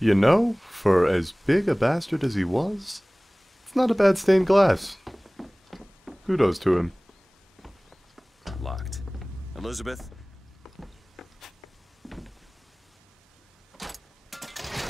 You know, for as big a bastard as he was, it's not a bad stained glass. Kudos to him. Locked. Elizabeth?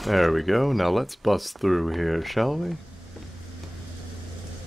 There we go. Now let's bust through here, shall we?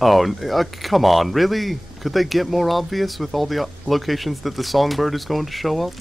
Oh, uh, come on, really? Could they get more obvious with all the uh, locations that the songbird is going to show up?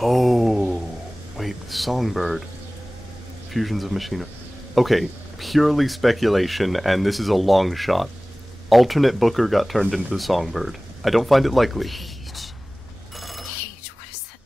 Oh, wait, the songbird. Fusions of machine. Okay, purely speculation, and this is a long shot. Alternate Booker got turned into the songbird. I don't find it likely. Cage. Cage, what is that?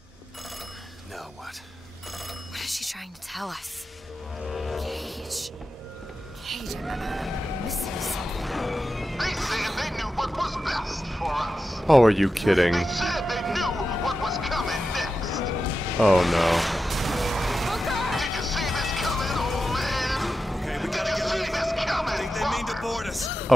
No, what? What is she trying to tell us? Cage. Cage, I'm, I'm missing something. They said they knew what was best for us. Oh, are you kidding? They said they knew what was coming next. Oh no.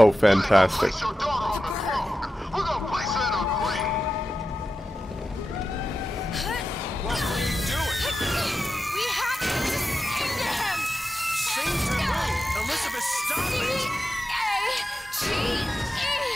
It! fantastic.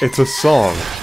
It's a song.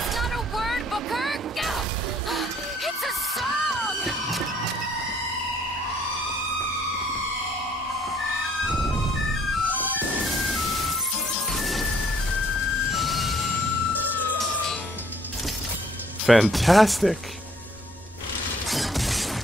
Fantastic!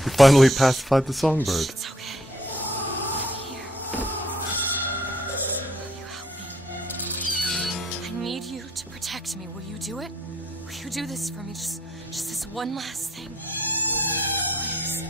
We finally pacified the songbird. It's okay. I'm here. Will you help me? I need you to protect me. Will you do it? Will you do this for me? Just, just this one last thing. Please.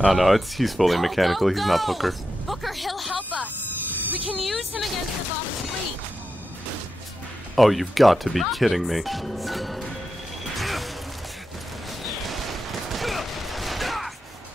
Oh no, it's he's fully Go, mechanical, go, he's not! Booker. Booker, he'll help us. We can use him against the fleet. Oh, you've got to be kidding me.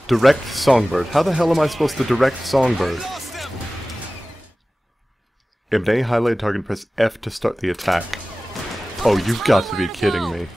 Direct Songbird. How the hell am I supposed to direct Songbird? A highlight target, press F to start the attack. Oh, you've got to be kidding me.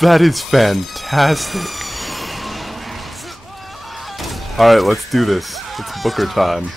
That is fantastic. Alright, let's do this. It's Booker time.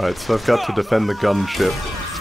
Alright, so I've got to defend the gunship,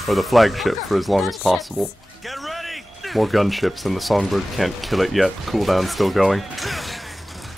or the flagship, for as long as possible. Get ready! More gunships and the Songbird can't kill it yet. Cooldown's still going.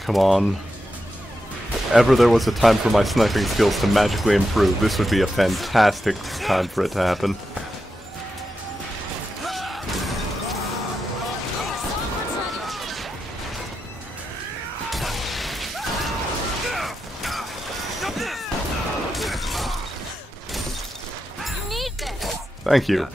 Come on. If ever there was a time for my sniping skills to magically improve, this would be a fantastic time for it to happen. Thank you.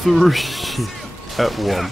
Three at one.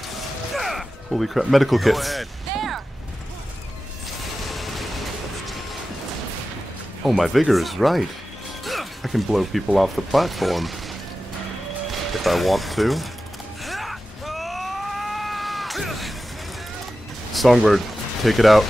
Holy crap, medical Go kits. ahead. Oh, my vigor is right. I can blow people off the platform. If I want to. Songbird, take it out.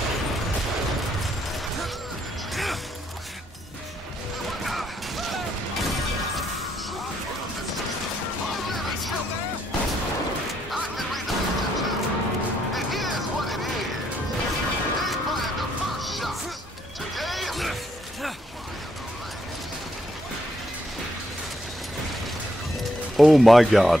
Oh my god.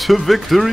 To victory!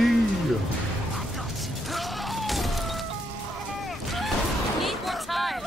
Need more time.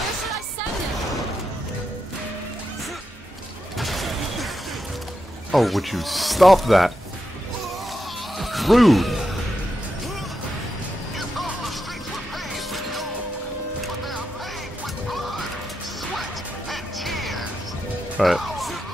Where should I send it? Oh, would you stop that? Rude!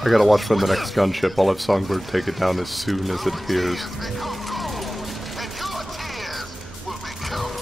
I gotta watch for the next gunship. I'll have Songbird take it down as soon as it appears. Tears become gold, and your tears will become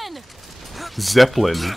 blood. Zeppelin.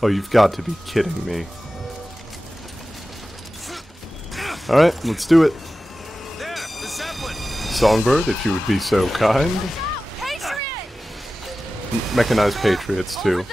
Oh, you've got to be kidding me. Alright, let's do it. There, the Zeppelin. Songbird, if you would be so kind. Mechanized Patriots, too.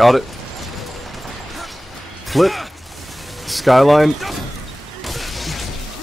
Got it. Flip. Skyline.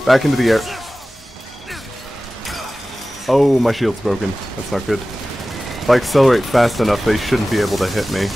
Back into the air. Oh, my shield's broken. That's not good. If I accelerate fast enough, they shouldn't be able to hit me.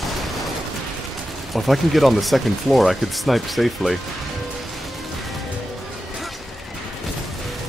Well, if I can get on the second floor, I could snipe safely.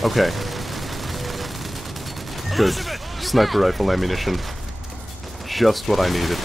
Okay. Good. Sniper rifle ammunition. Just what I needed.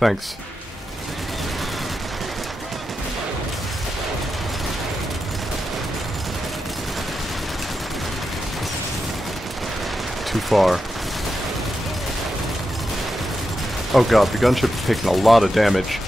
Thanks. Too far. Oh god, the gunship's taking a lot of damage.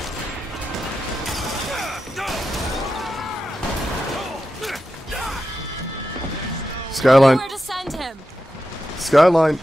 Skyline, Where to send him? Skyline.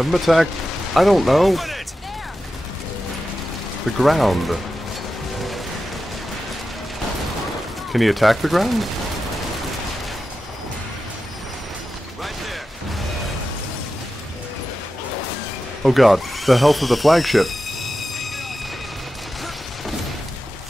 Have him attacked. I don't know. The ground. Can he attack the ground? Oh god, the health of the flagship.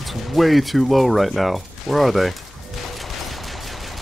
It's way too low right now. Where are they?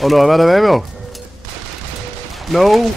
Oh no, I'm out of ammo! No!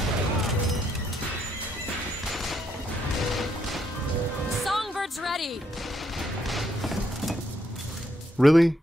Really?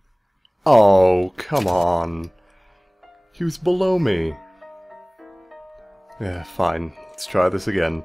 Oh, come on. He was below me. Yeah, fine. Let's try this again.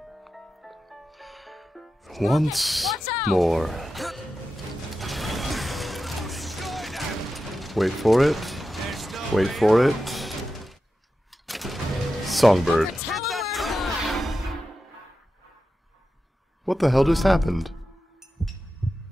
Once more. Wait for it. Wait for it. Songbird. What the hell just happened?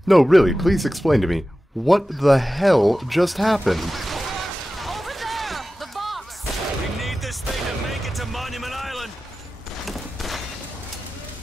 No, really, please explain to me. What the hell just happened? Over there! The box! We need this thing to make it to Monument Island.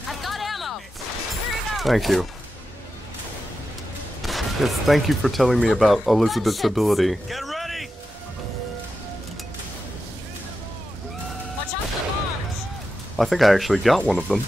I've got ammo! Here you go! Thank you. Yes, thank you for telling me about Elizabeth's ability. Get ready. Watch out for the barge! I think I actually got one of them.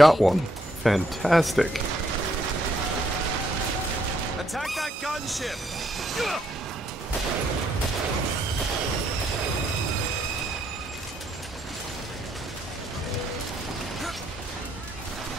Got one. Fantastic. Attack that gunship.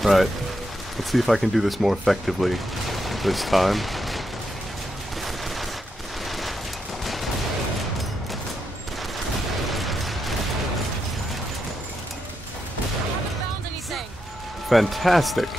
Right. Let's see if I can do this more effectively this time. Fantastic.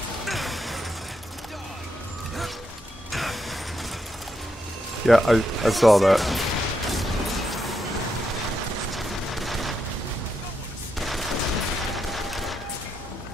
Yeah, I, I saw that.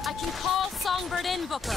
I can call Songbird in, Booker.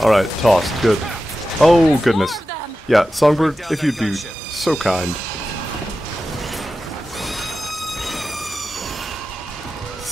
Alright, tossed. Good. Oh, goodness. Four of them. Yeah, Songbird, if you'd be so kind.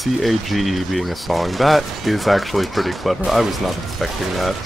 C-A-G-E being a song. That is actually pretty clever. I was not expecting that.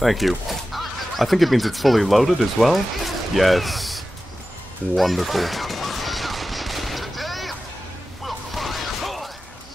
Thank you. I think it means it's fully loaded as well. Yes. Wonderful.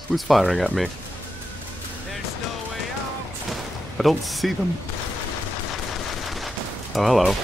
Who's firing at me? I don't see them. Oh,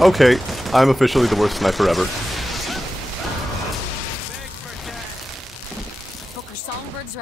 hello. Okay, I'm officially the worst sniper ever.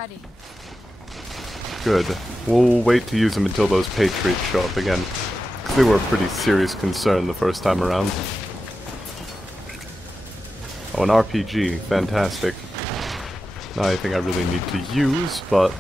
Ready. Good. We'll wait to use them until those Patriots show up again. 'Cause they were a pretty serious concern the first time around. Oh, an RPG. Fantastic. Not anything I really need to use, but...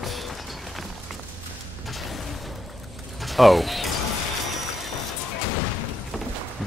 Oh.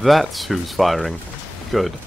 That's who's firing. Good.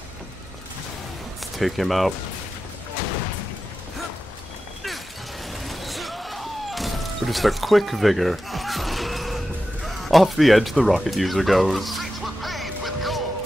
Let's take him out. Just a quick vigor. Off the edge the rocket user goes. Streets were paved with gold,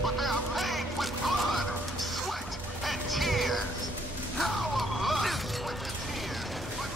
but they're paved with blood, sweat, and tears. Now of lust with the tears, but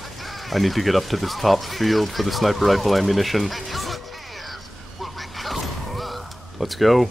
today I need to get up to this top field for the sniper rifle ammunition. your tears will become blood. Let's go.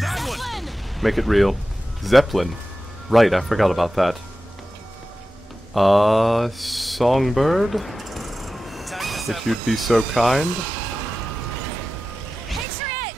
That one! Flynn! Make it real. Zeppelin. Right, I forgot about that. Uh, Songbird? Attack the If you'd be so kind. Patriot!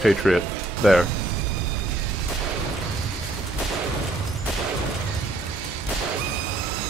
Patriot. There.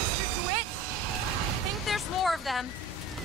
Mr. DeWitt? I think there's more of them.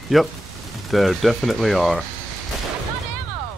Yep, there definitely are. I've ammo!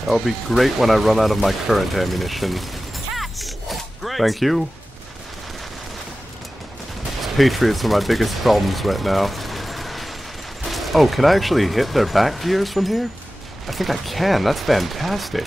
That'll be great when I run out of my current ammunition. Catch! Great. Thank you. These Patriots are my biggest problems right now. Oh, can I actually hit their back gears from here? I think I can. That's fantastic.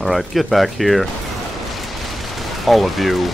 Alright, get back here. All of you.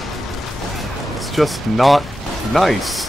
It's just not nice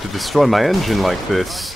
to destroy my engine like this.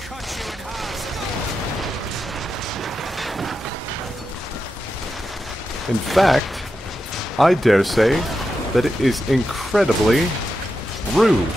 In fact, I dare say that it is incredibly rude.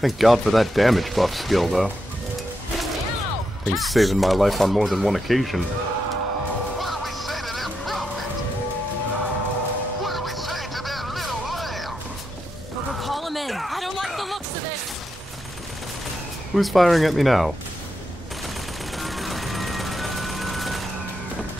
Thank God for that damage buff skill, though. Thing's saving my life on more than one occasion. What do we say to their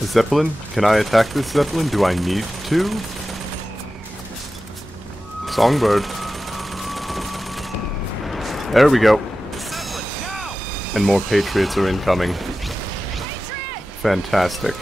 A Zeppelin? Can I attack this Zeppelin? Do I need to? Songbird. There we go. And more Patriots are incoming. Fantastic.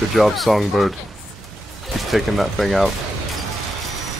Good job, Songbird. Keep taking that thing out.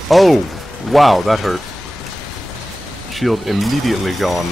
Oh! Wow, that hurt. Shield immediately gone.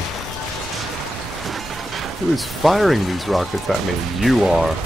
Who is firing these rockets at me? You are.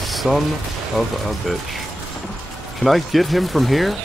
Son of a bitch. Can I get him from here?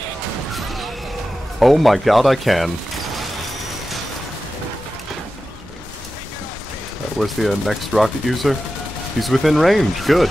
Oh my god, I can. Uh, where's the uh, next rocket user? He's within range. Good.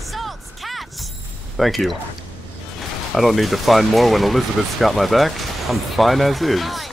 Salts, catch! Thank you. I don't need to find more when Elizabeth's got my back. I'm fine as is.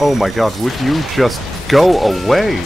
Oh my god, would you just go away?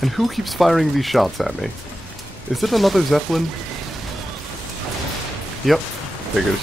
And who keeps firing these shots at me? Is it another Zeppelin? Yep, figures.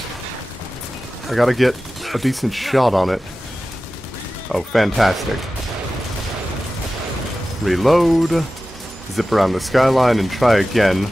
I gotta get a decent shot on it. Oh, fantastic. Reload. Zip around the skyline and try again.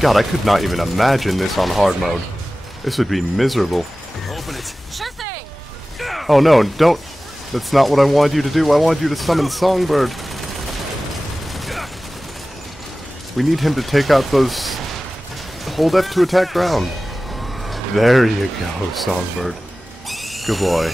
God, I could not even imagine this on hard mode. This would be miserable. Open it. Sure thing! Oh no, don't. That's not what I wanted you to do. I wanted you to summon Songbird. We need him to take out those... Hold F to attack ground. There you go, Songbird. Good boy.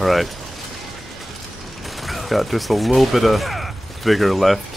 Alright. Got just a little bit of vigor left.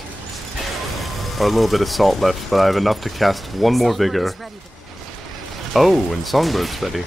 Or a little bit of salt left, but I have enough to cast one more vigor. is ready to- Oh, and Songbird's ready.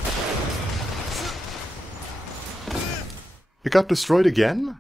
It got destroyed again?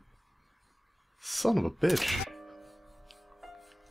Son of a bitch.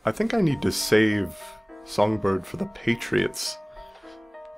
I think I need to save Songbird for the Patriots.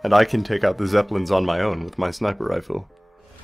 And I can take out the Zeppelins on my own with my sniper rifle.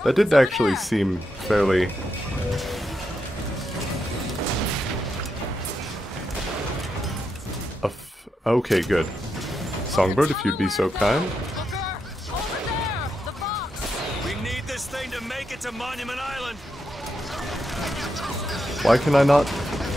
That did actually seem fairly... Okay, good. Songbird, if you'd be so kind. Over there! The box! We need this thing to make make it to Monument Island. Why can I not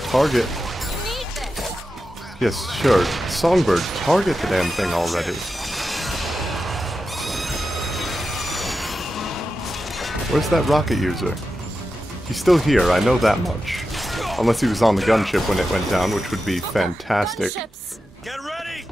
target? You need this. Yes, sure. Songbird, target the damn thing already. Where's that rocket user? He's still here, I know that much. Unless he was on the gunship when it went down, which would be fantastic. Gunships. Get ready.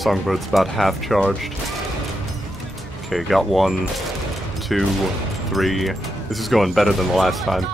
Songbird's about half charged. Okay, got one, two, three. This is going better than the last time.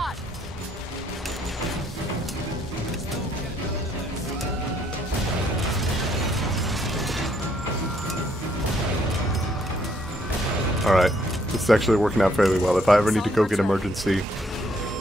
Alright, this is actually working out fairly well. If I ever need to go get emergency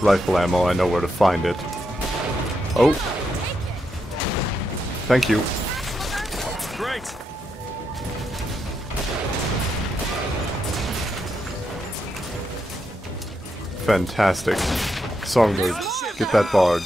rifle ammo, I know where to find it. Oh, thank you. Great. Fantastic. Songbird, get that barge.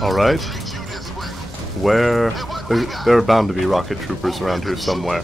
Alright. Where... There, there are bound to be rocket troopers around here somewhere.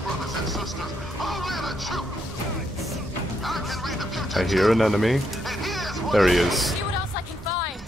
Read the future. I hear an enemy. And here's what There he is. See what else I can find.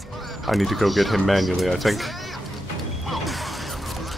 I need to go get him manually, I think.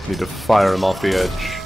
Need to fire him off the edge.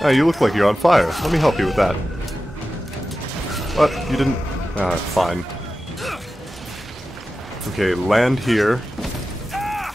Ah, you look like you're on fire. Let me help you with that. What? You didn't... Ah, fine. Okay, land here.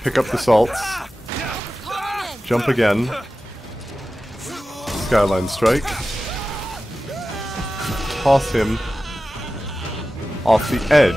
Pick up the salts. Jump again. Skyline strike. Toss him off the edge.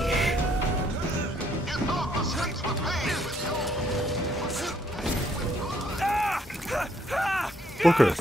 Booker,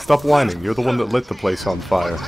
stop whining. You're the one that lit the place on fire.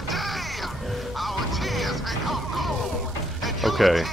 Okay.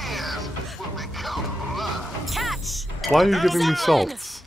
Why are you giving me salts?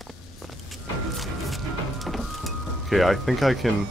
Okay, I think I can...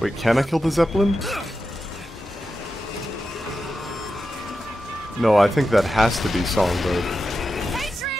Wait, can I kill the Zeppelin? No, I think that has to be Songbird. Patriot.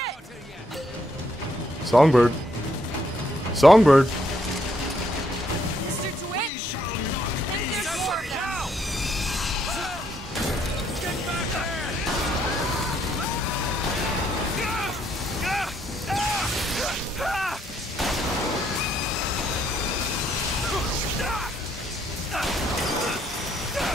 Songbird. Songbird!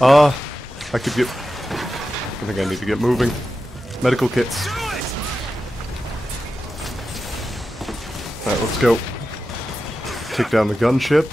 Uh, I could get... I think I need to get moving. Medical kits. Alright, let's go. Take down the gunship.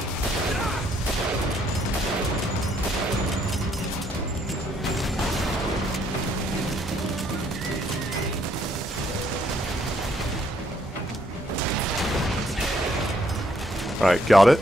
Alright, got it.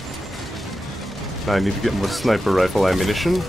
Now I need to get more sniper rifle ammunition.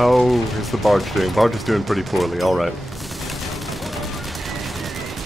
How is the barge doing? Barge is doing pretty poorly, alright.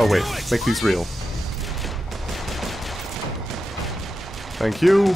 Oh wait, make these real. Thank you.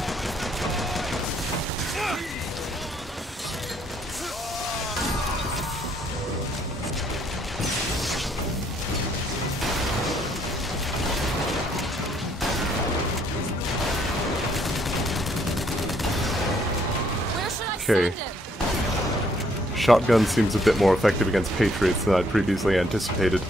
Shotgun seems a bit more effective against Patriots than I'd previously anticipated.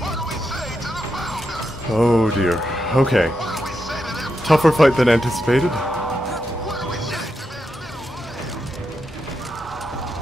What do we say to the founder? Oh dear. Okay. What do we say to them? Tougher fight than anticipated. What do we say to their little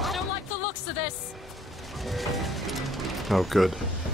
I don't like the looks of this. Oh good.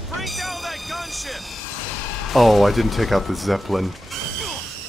Bring down that gunship. Oh, I didn't take out the Zeppelin.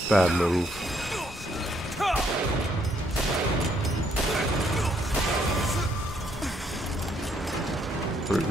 Bad move.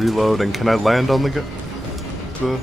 Reload, and can I land on the gu- the...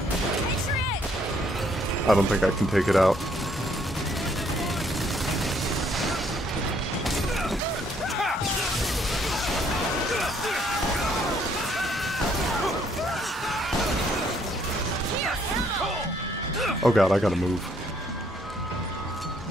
I don't think I can take it out. Oh god, I gotta move.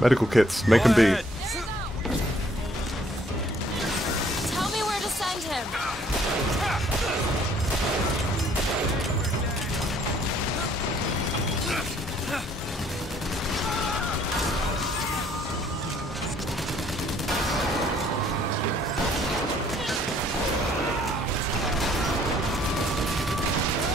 Medical kits, make them be.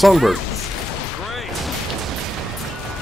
Songbird, Great.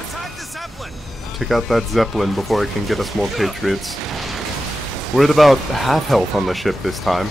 Attack the Zeppelin. take out that Zeppelin before it can get us more Patriots. We're at about half health on the ship this time.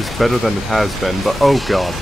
It's better than it has been, but oh god.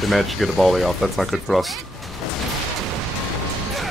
They managed to get a volley off, that's not good for us.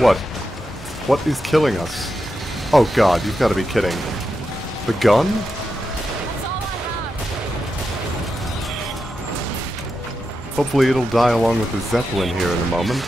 What? What is killing us? Oh god, you've got to be kidding. The gun? Hopefully it'll die along with the Zeppelin here in a moment.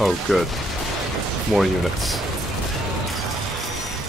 Oh, good. More units.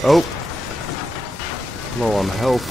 Oh! Low on health.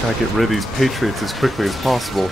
Gotta get rid of these Patriots as quickly as possible.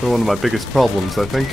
They're one of my biggest problems, I think.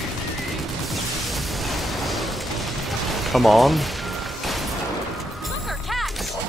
Come on.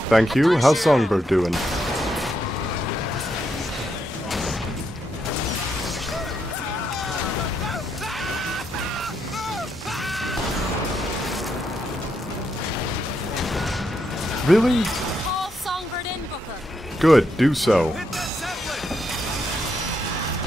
Thank you. How's Songbird doing? Really? Call Songbird in, Booker. Good, do so.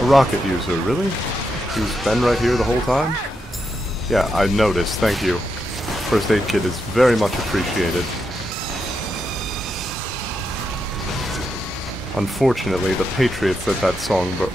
Rocket user, really? He's been right here the whole time? Yeah, I noticed, thank you. First aid kit is very much appreciated. Unfortunately, the Patriots that that song, but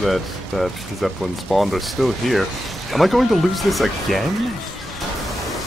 that that Zeppelin spawned are still here. Am I going to lose this again?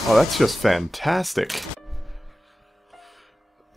Oh, that's just fantastic.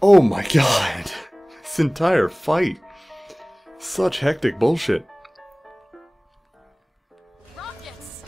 Oh my god. This entire fight. Such hectic bullshit.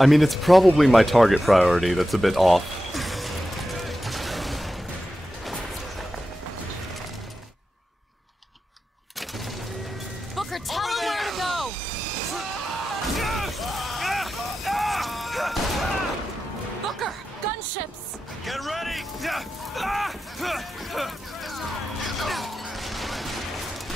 I mean, it's probably my target priority that's a bit off.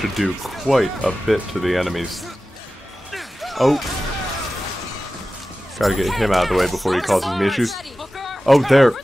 Should do quite a bit to the enemies. Oh. Gotta get him out of the way before he causes me issues. Oh, there.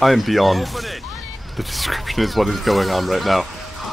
I am beyond. The description is what is going on right now.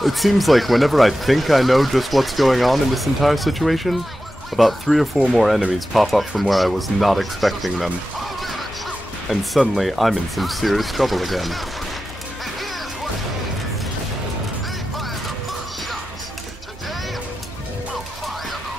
It seems like whenever I think I know just what's going on in this entire situation, about three or four more enemies pop up from where I was not expecting them. And suddenly, I'm in some serious trouble again.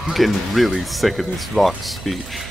I'm getting really sick of this Vox speech,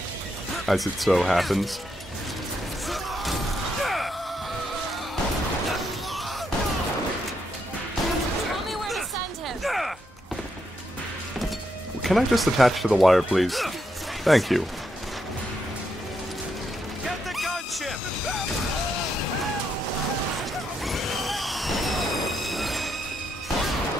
as it so happens. Can I just attach to the wire, please? Thank you. Get the gunship.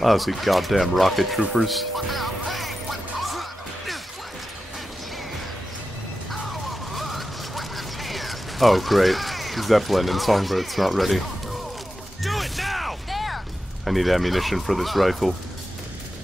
Lousy goddamn rocket troopers. But they are paid with blood, sweat, and tears. Our blood, sweat, and tears. Oh, great. Zeppelin and Songbird's not ready. I need ammunition for this rifle.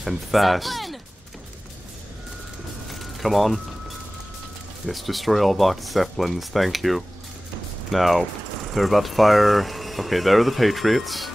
And fast. Come on. Yes, destroy all Vox Zeppelins, thank you. Now, they're about to fire... Okay, there are the Patriots.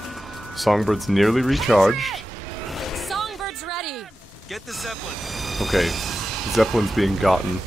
Songbird's nearly recharged. Songbird's ready! Get the Zeppelin. Okay, Zeppelin's being gotten.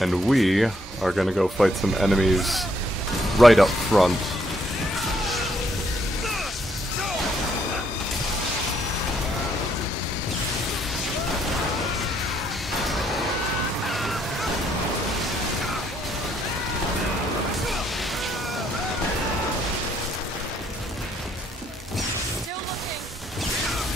And we are gonna go fight some enemies right up front.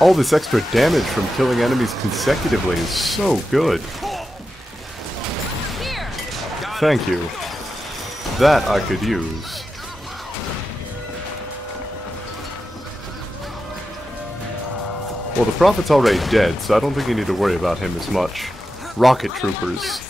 All this extra damage from killing enemies consecutively is so good. Thank you. That I could use. Well, the Prophet's already dead, so I don't think you need to worry about him as much. Rocket Troopers.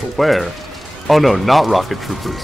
But where? Oh no, not rocket troopers.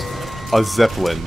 A zeppelin.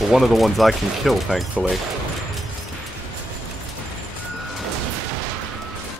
Well, one of the ones I can kill, thankfully.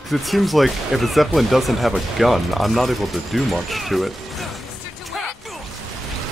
Because it seems like if a zeppelin doesn't have a gun, I'm not able to do much to it.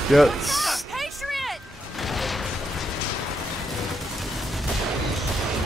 Yes.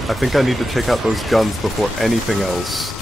I think I need to take out those guns before anything else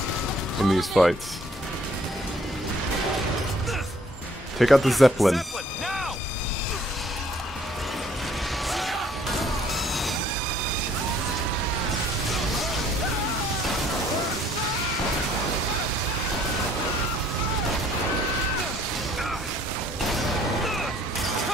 in these fights. Take out the zeppelin.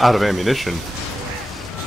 Out of ammunition.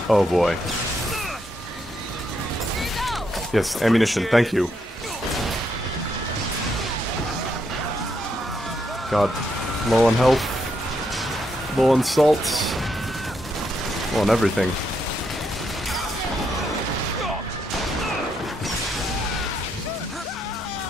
Oh boy. Yes, ammunition, thank you. God, low on health, low on salts, low on everything.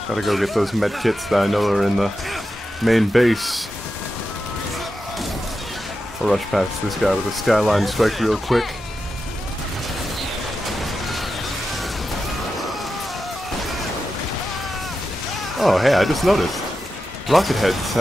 Gotta go get those med kits that I know are in the main base. I'll rush past this guy with a skyline strike real quick. Oh, hey, I just noticed. Rocket heads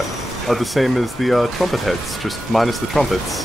are the same as the uh, trumpet heads, just minus the trumpets.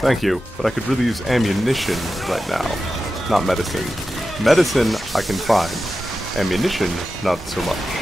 Thank you, but I could really use ammunition right now, not medicine. Medicine I can find, ammunition not so much.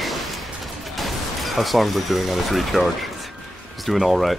How's Songbird doing on his recharge? He's doing alright.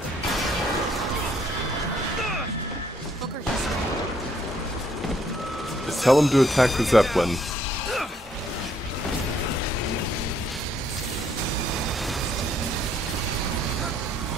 Tell him to attack the Zeppelin.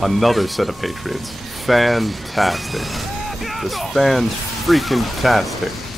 Another set of Patriots. Fantastic. This fan's freaking tastic.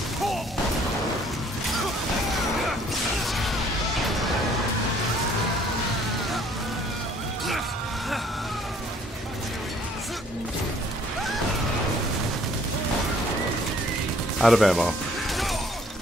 Out of ammo.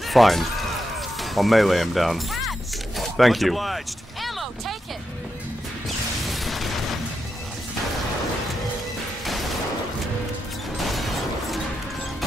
Fine. I'll melee him down. Thank Much you. obliged. Ammo, take it!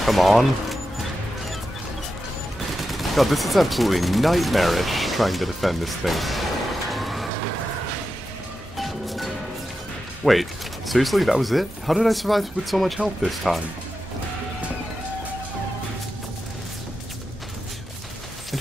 Come on. God, this is absolutely nightmarish trying to defend this thing. Wait, seriously, that was it? How did I survive with so much health this time?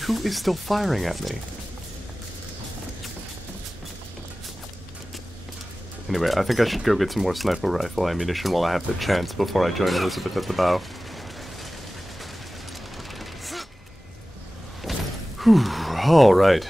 Who is still firing at me? Anyway, I think I should go get some more sniper rifle ammunition while I have the chance before I join Elizabeth at the bow. Alright.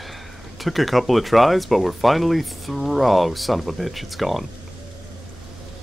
Took a couple of tries, but we're finally through. Oh, son of a bitch, it's gone.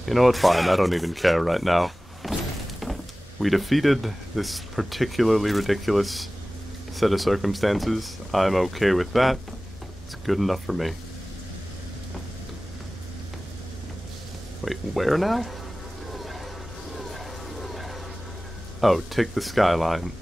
You know what, fine, I don't even care right now. We defeated this particularly ridiculous set of circumstances. I'm okay with that. It's good enough for me. Wait, where now? Oh, take the skyline.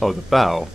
Oh, the bow.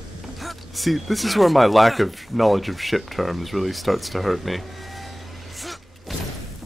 See, this is where my lack of knowledge of ship terms really starts to hurt me.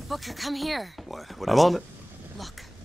Booker, come here. What? What I'm is on it?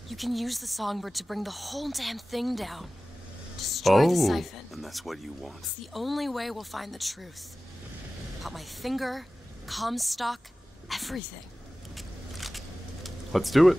It. Look, you can use the songbird to bring the whole damn thing down. Destroy the Oh. siphon. And that's what you want. It's the only way we'll find the truth. About my finger, Comstock, everything. Let's do it.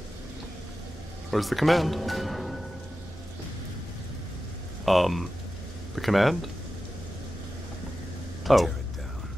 Where's the command? Um, the command? Oh, Tear it down.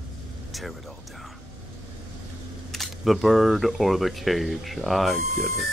Tear it all down. the bird or the cage. I get it.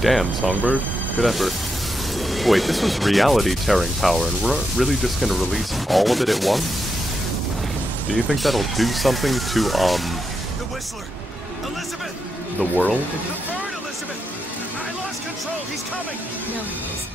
Damn, Songbird. Good effort. Wait, this was reality tearing power, and we're really just gonna release all of it at once? Do you think that'll do something to, um, The Whistler! Elizabeth! the world? The bird, Elizabeth! I lost control! He's coming! No, he isn't.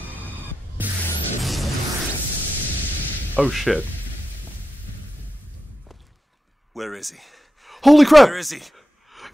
Oh shit. Where is he? Holy crap! Where is he?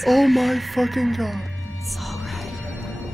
Oh my fucking god. It's all right.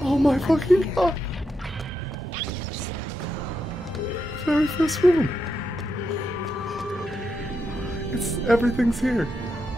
Oh my fucking god. Very first room. It's everything's here.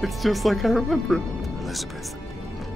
It's just like I remember it. Elizabeth.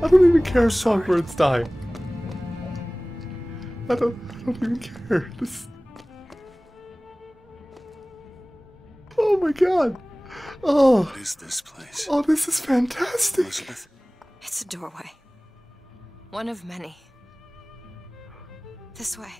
I don't even care if songbirds die. I don't I don't even care. This Oh my god. Oh, What is this place? oh this is fantastic. Elizabeth? It's a doorway. One of many. This way.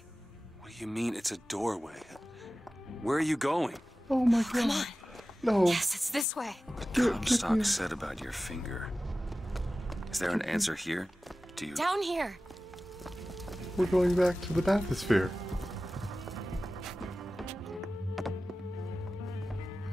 What do you mean it's a doorway? Where are you going? Oh my oh, god. Come on. god. No. Yes, it's this way. Get- get Comstock said about your finger. Is there an answer here? Do you? Down here. We're going back to the bathysphere.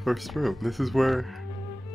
First room. This is where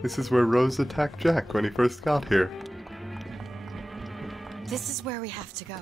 this is where Rose attacked Jack when he first got here. This is where we have to go.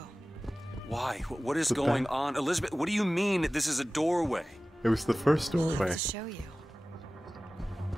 Why? What is The going back- on? Elizabeth, what do you mean this is a doorway? It was the first doorway. I'll have doorway. to show you.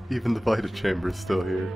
Even the Vita Chamber is still here.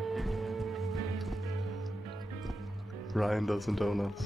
Ryan doesn't own us.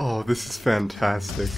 Oh, this is fantastic.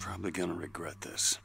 Probably gonna regret this.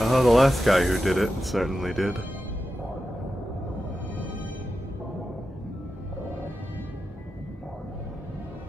Oh, the last guy who did it certainly did.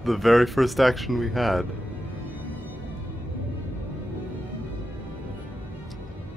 The very first action we had.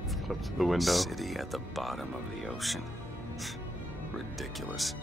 Let's get up to the window. City at the bottom of the ocean. Ridiculous.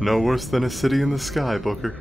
No worse than a city in the sky, Booker.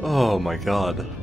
Oh my god.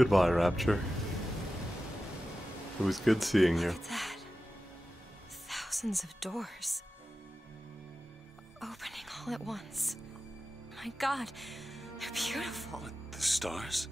Goodbye, Rapture. It was good seeing you. Look at that. Thousands of doors. Opening all at once. My god, they're beautiful. The stars?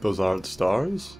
Those aren't stars?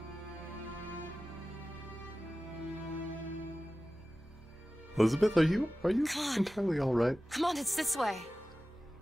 Elizabeth, are you are you Come on. entirely alright? Come on, it's this way.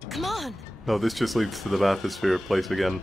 Come on. No, this just leads to the bathysphere place again.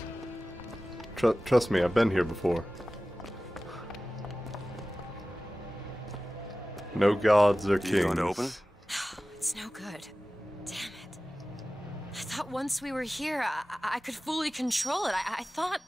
Tr- trust me, I've been here before. No gods or kings. You going to open it? It's no good. Damn it. I thought once we were here, I, I could fully control it. I, I thought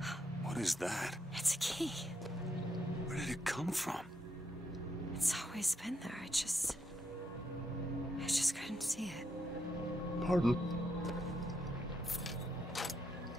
What is that? it's a key. Where did it come from? It's always been there. I just. I just couldn't see it. Pardon.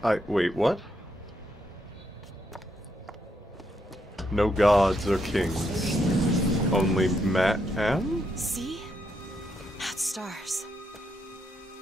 I wait, what? No gods or kings. Only man? See? Not stars.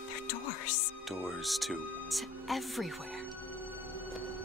They're doors Doors to. to everywhere.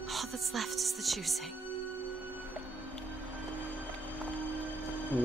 All that's left is the choosing.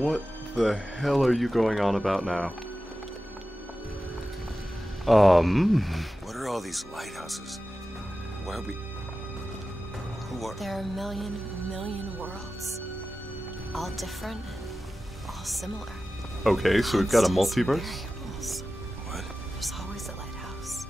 What the hell are you going on about now? Um, What are all these lighthouses? Why are we. Who are. There are a million, million worlds. All different, all similar. okay, so we've got a multiverse. variables. What? There's always a lighthouse.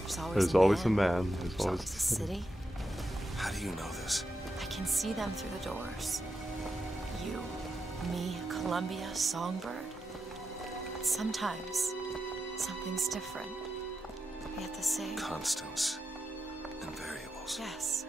There's always There's a always a man. man. There's There's always always a city. How do you know this? I can see them through the doors. You, me, Columbia, Songbird. Sometimes something's different, yet the same. Constants and variables. Yes.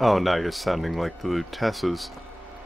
Oh, now you're sounding like the Luteces.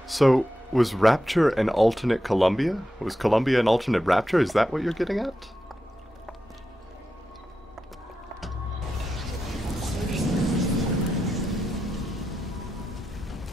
So, was Rapture an alternate Columbia? Was Columbia an alternate Rapture? Is that what you're getting at?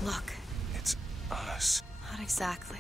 Look. It's us. Not exactly.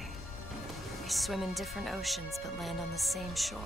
We swim in different oceans but land on the same shore.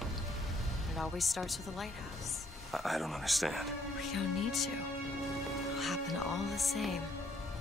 It always starts with a lighthouse. I, I don't understand. We don't need to. It'll happen all the same.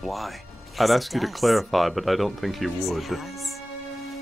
Why? I'd ask you to clarify, but I don't think you Yes, it would. has.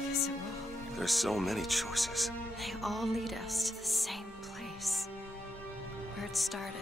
Yes, it will. There's so many choices. They all lead us to the same place. Where it started.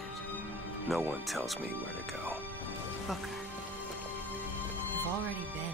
No one tells me where to go. Booker. You've already been.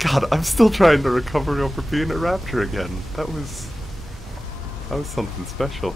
God, I'm still trying to recover over being a Rapture again. That was... That was something special.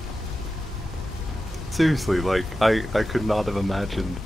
Seriously, like, I, I could not have imagined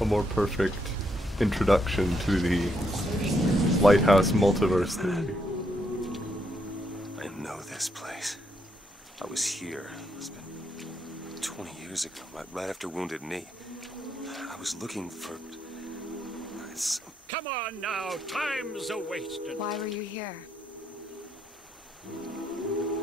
a more perfect introduction to the Lighthouse multiverse theory. I know this place. I was here. It's been 20 years ago, right, after Wounded Knee. I was looking for. Come on now, time's a wasting. Why were you here?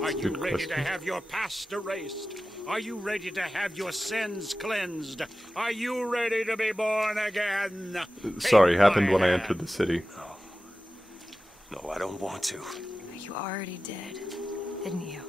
Are you Good ready to have your past erased? Are you ready to have your sins cleansed? Are you ready to be born again? Uh, sorry, Take happened my when I entered the city. no, I don't want to. You already did, didn't you?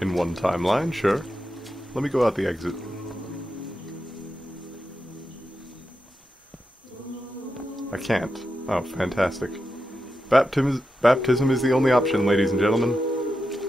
In one timeline, sure. Let me go out the exit. I can't. Oh, fantastic. Baptism is, baptism is the only option, ladies and gentlemen.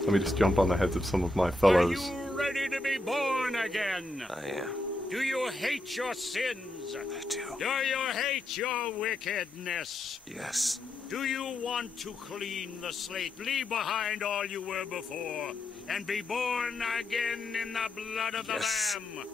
Let me just jump on the heads of some of my fellows. Are you ready to be born again? I am. Do you hate your sins? I do. Do you hate your wickedness? Yes. Do you want to clean the slate, leave behind all you were before, and be born again in the blood of the Lamb?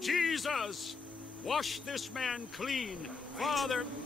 Jesus, wash this man clean. Father, make him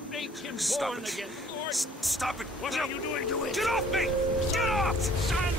Stop born it. again. Lord, S- stop it. what No. are you doing to it? Get off me! Get off! Son!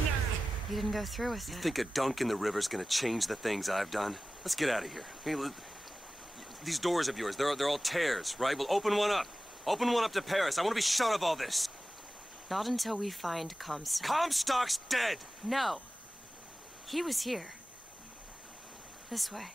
You didn't go through with it. You think a dunk in the river's gonna change the things I've done? Let's get out of here. Hey, let- these doors of yours, they're, they're all tears, right? Well, open one up. Open one up to Paris. I want to be shut of all this. Not until we find Comstock. Comstock's dead! no. He was here. This way.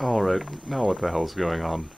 Alright, now what the hell's going on?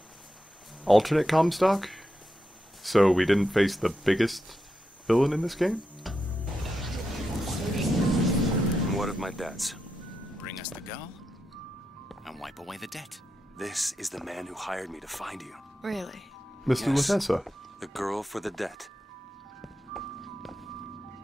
Alternate Comstock? So we didn't face the biggest villain in this game? And what of my debts? Bring us the girl and wipe away the debt. This is the man who hired me to find you. Really? Mr. Yes. Lutece. The girl for the debt.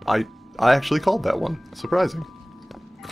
I I actually called that one. Surprising. Wait,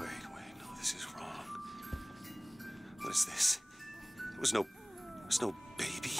wait, no, this is wrong. What is this? There was no. There was no baby.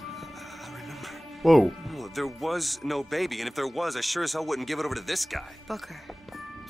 I remember. Whoa. No, there was no baby, and if there was, I sure as hell wouldn't give it over to this guy. Booker,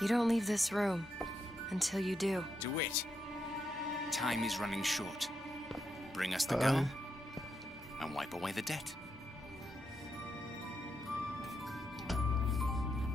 you don't leave this room until you do. Do it. Time is running short. Bring us the Uh. girl and wipe away the debt.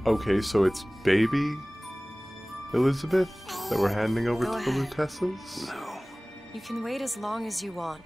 Okay, so it's baby Elizabeth that we're handing over Go to the ahead. Luteces? No. You can wait as long as you want.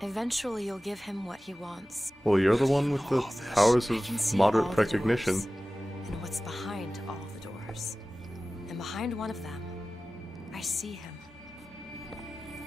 Eventually, you'll give him what he wants. Well, you're the one with the powers of moderate all the recognition. doors And what's behind all the doors. And behind one of them, I see him.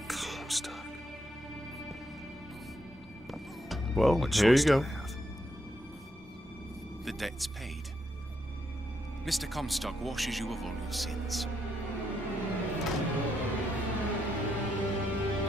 Comstock. Well, What here you go. The debt's paid. Mr. Comstock washes you of all your sins.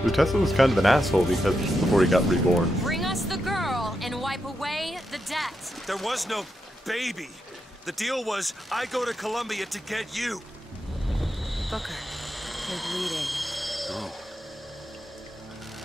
Lutece was kind of an asshole because before he got reborn. Bring us the girl and wipe away the debt. There was no baby. The deal was I go to Columbia to get you. Booker, you're bleeding. No.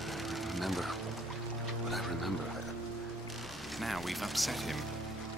I remember. But I remember. Now we've upset him.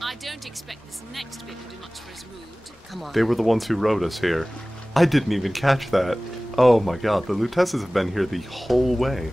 I don't expect this next bit will do much for his mood. Come on. They were the ones who wrote us here. I didn't even catch that. Oh my god, the Luteces have been here the whole way.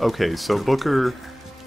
Okay, so Booker.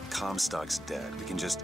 Comstock's dead. We can just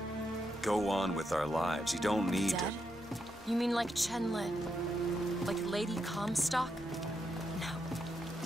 go on with our lives. You don't need Dead? to. You mean like Chen Lin? Like Lady Comstock? No.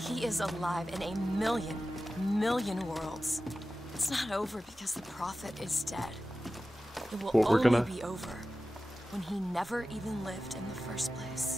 He is alive in a million, million worlds. It's not over because the prophet is dead. It will What we're only gonna- be over when he never even lived in the first place.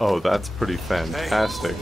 Oh, that's pretty fantastic.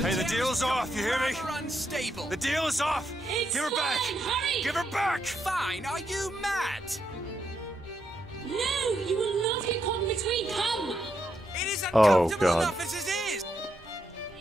Hey, the deal's off, you hear me? Unstable. The deal is off! It's Give her back! hurry! Give her back! Fine, are you mad? No, you will not get caught in between. Come! It is Oh, uncomfortable God. enough as it is.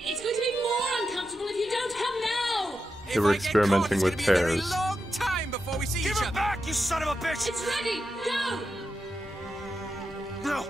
It's going to be more uncomfortable if you don't come now! They were I get experimenting caught, it's with gonna be a long time before we see Give each her other. back, you son of a bitch! It's ready! Go! No!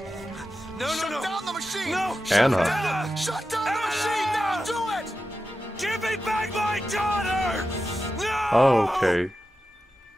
No, no, no! down the machine! No! Anna. Anna! Shut down the machine now! Do it! Give me back my daughter! No! Oh, okay.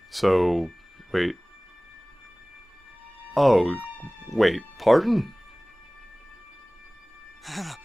So, wait. Oh, wait, pardon? Anna?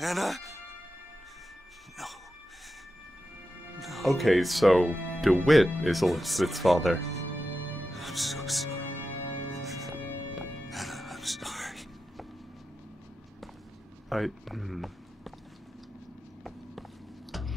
Anna. No. Okay, so DeWitt is Elizabeth's father. I'm so sorry. I. Hmm.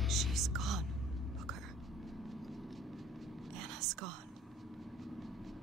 She's gone, Booker. Anna's gone.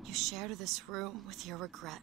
You shared this room with your regret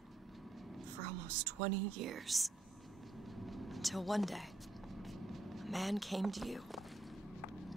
for almost 20 years. Until one day, a man came to you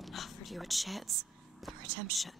and offered you a chance for redemption.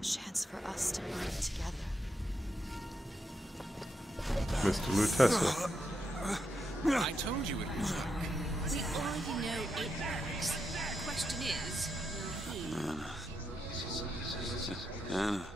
A chance for us to burn together. Mr. Lutece. I told you it would work. We already know it works. The question is, will he? Anna.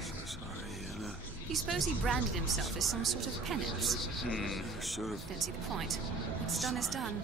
So sorry, Anna. You suppose he branded himself as some sort of penance? Hmm. I should have. Don't see the point. What's done is done.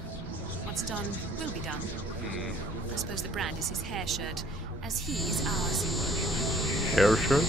What's done will be done. Hmm. I suppose the brand is his hair shirt, as he is ours. Hair shirt?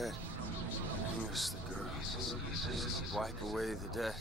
Dead. Bring us the girl. Wipe away the dead.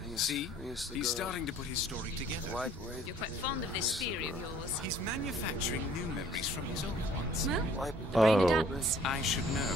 Bring us, See? bring us the He's starting to put his story together. Wipe away You're quite fond of this theory of yours. He's manufacturing new memories from his old ones. Well, Wipe the brain Oh. adapts. I should know.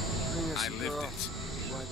I lived it. Wipe.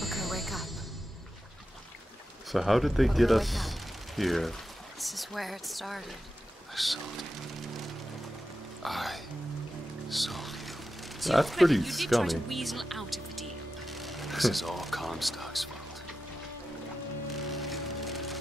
Booker, wake up. So, how did they get us here? This is where it started. I sold you. I sold you. To your That's pretty credit, you did try to scummy. weasel out of the deal. This is all Comstock's fault.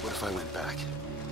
What if I went back?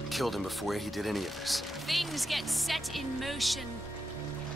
Killed him before he did any of this? Things get set in motion.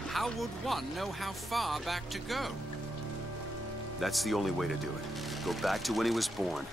How would one know how far back to go? That's the only way to do it. Go back to when he was born.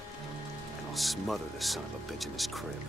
And I'll smother this son of a bitch in his crib.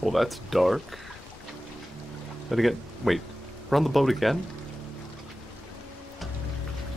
Well, that's dark. Then again, wait, we're on the boat again?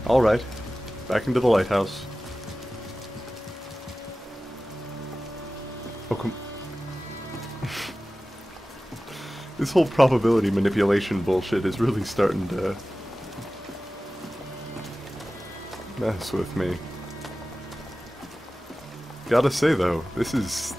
Alright, back into the lighthouse. Oh, come. this whole probability manipulation bullshit is really starting to mess with me. Gotta say though, this is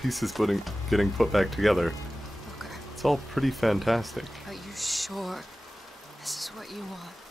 pieces putting getting put back together. It's all pretty fantastic. are you sure this is what you want?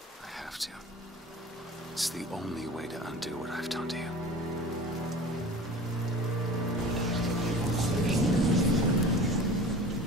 I have to. It's the only way to undo what I've done to you.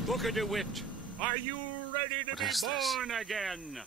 Booker DeWitt, are you ready to What be is this? born again?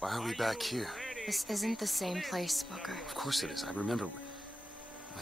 Why are we back here? This isn't the same place, Booker. Of course it is. I remember.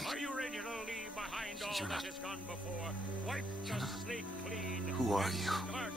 Are you ready to leave behind all You're that not- has gone before? Wipe the slate clean. who are you?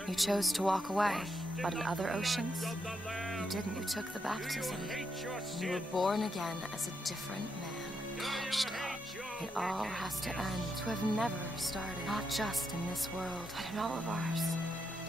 You chose to walk away, but in other oceans, you didn't. You took the baptism. You were born again as a different man. It all has to end. To have never started, not just in this world, but in all of ours.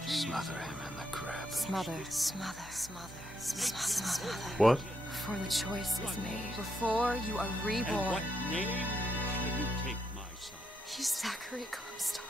Smother him in the crib. Smother, smother, smother, smother, smother. What? Before the choice is made, before you are reborn. And reborn. what name shall you take, my son? He's Zachary Comstock.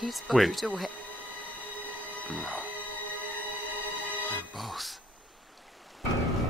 He's Booker Wait. DeWitt. And both.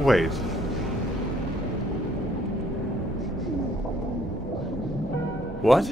Wait. What?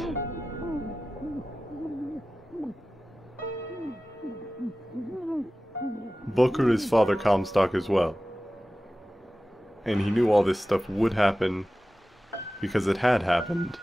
Booker is Father Comstock as well and he knew all this stuff would happen because it had happened.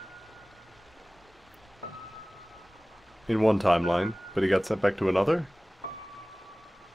In one timeline, but he got sent back to another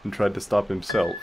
and tried to stop himself.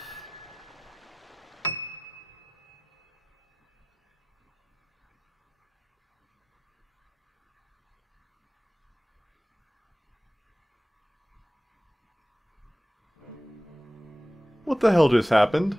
What the hell just happened?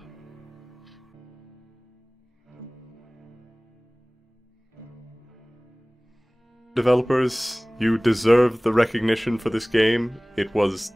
Developers, you deserve the recognition for this game. It was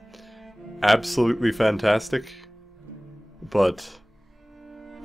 absolutely fantastic. But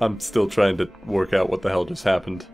I'm still trying to work out what the hell just happened.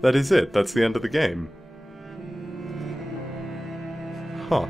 That is it. That's the end of the game. Huh.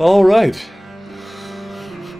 Alright.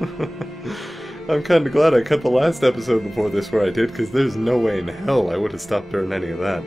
I'm kind of glad I cut the last episode before this where I did, because there's no way in hell I would have stopped during any of that.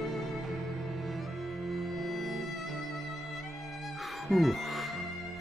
Whew.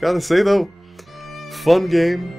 Gotta say though, fun game,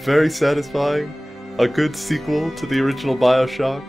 very satisfying, a good sequel to the original Bioshock,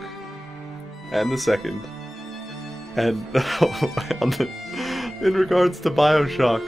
and the second. And oh, the, in regards to Bioshock,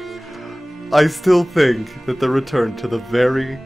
I still think that the return to the very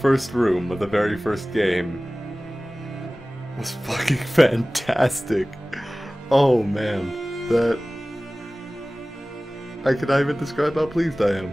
first room of the very first game was fucking fantastic. Oh man, that I cannot even describe how pleased I am.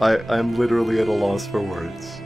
I I'm literally at a loss for words.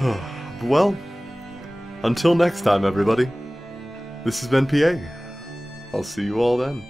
well, until next time, everybody. This has been PA. I'll see you all then.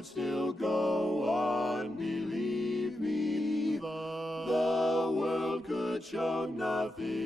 Would still go on, believe me, the world could show nothing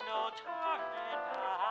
no turning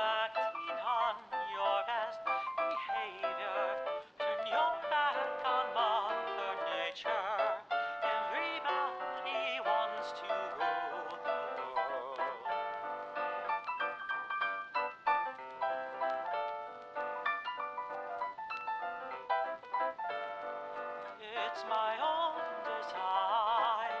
It's my own design.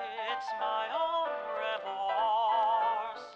It's my own remorse.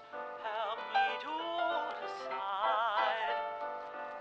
Help me to decide.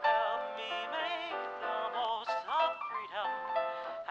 Help me make the most of freedom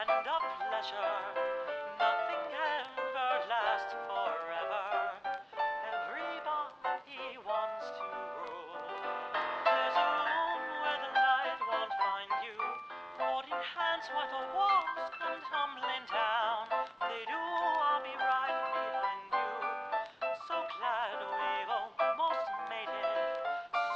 and of pleasure.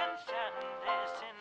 Stand this indecision,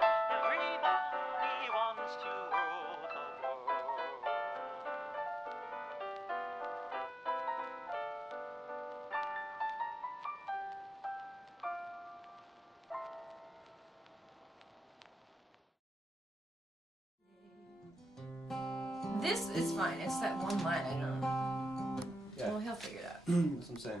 This is fine. It's that one line I don't. Yeah. Well, he'll figure it out. That's what I'm saying.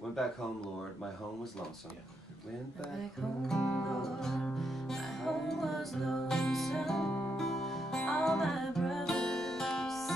Went back home, Lord. My home was lonesome. Went back. Back home, Lord, my home was lonesome. All my brothers,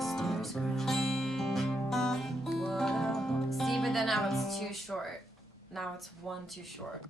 sisters cried. What a home. See, but then now it's too short. Now it's one too short.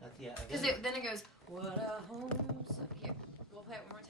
That's, yeah, Because it, then it goes, what a home. So here, we'll play it one more time.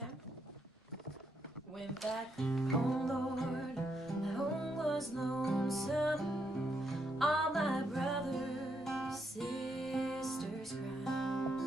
Went back home, Lord. My home was lonesome. All my brothers, sisters cried.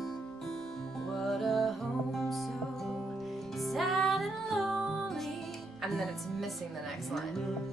What a home so sad and lonely. And then it's missing the next line.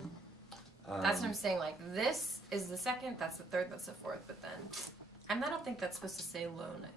that's what I'm saying. Like this is the second, that's the third, that's the fourth. But then, and I don't think that's supposed to say lonely.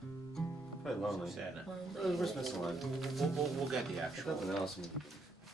Probably lonely. Sad. Oh, we're just missing one. We'll, we'll, we'll get the actual. Nothing else.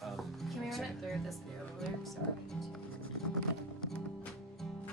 Um, Can we run it through this video? Or...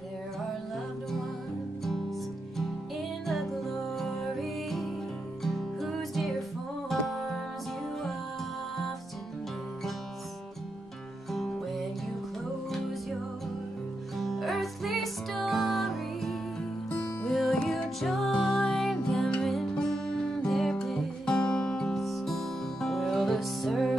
There are loved ones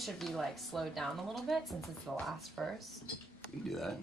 should be like slowed down a little bit since it's the last verse. You can do that.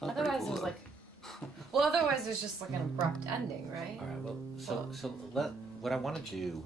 Sounds Otherwise, cool, it was though. like, well, otherwise it's just like an abrupt ending, right? All right. Well, so so let what I want to do.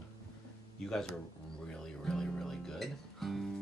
You guys are really, really, really good.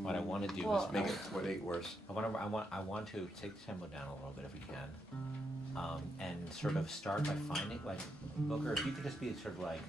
What I want to do Well- is Make it what eight worse. I want to. I want. I want to take the tempo down a little bit if we can, um, and sort of start by finding like Booker. If you could just be sort of like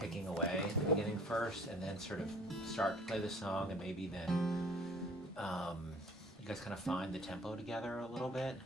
picking away at the beginning first, and then sort of start to play the song, and maybe then um, you guys kind of find the tempo together a little bit.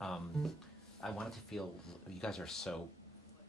Um, I want it to feel. You guys are so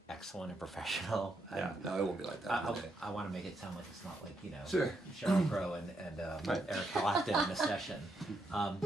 excellent and professional. Yeah, and no, it won't be like that. I, Okay. I, want to make it sound like it's not like you know Sure. Sheryl Crow and, and um, Right. Eric Clapton in a session. Um,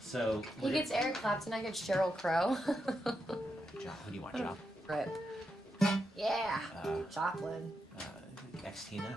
so He gets Eric Clapton, I get Sheryl Crow. John, who do you want, John? Right. Yeah. Uh, Joplin. Uh, Xtina.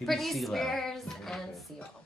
Britney Spears and Seal.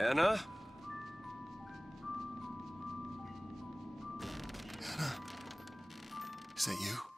Anna? Is that you?